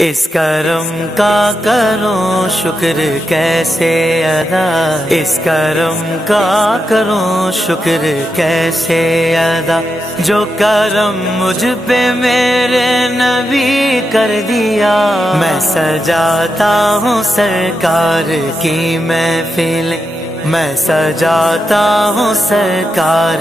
इस करम का करो शुक्र कैसे अदा? इस करम का करो शुक्र कैसे अदा? जो करम मुझ पे मेरे नबी कर दिया, मैं सजाता हूँ सरकार की मैं महफिल। मैं सजाता हूँ सरकार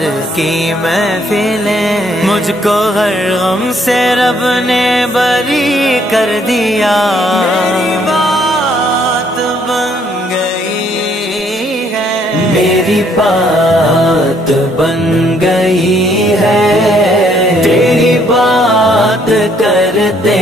की महफिलें। मुझको हर गम से रब ने बरी कर दिया। मेरी बात बन गई है। मेरी बात बन गई है। तेरी बात करते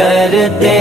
करते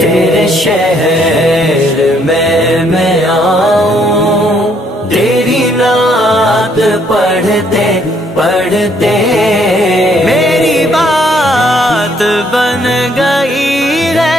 तेरे शहर पढ़ते पढ़ते। मेरी बात बन गई रे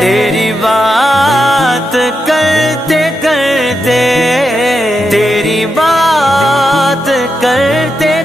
तेरी बात करते करते। तेरी बात करते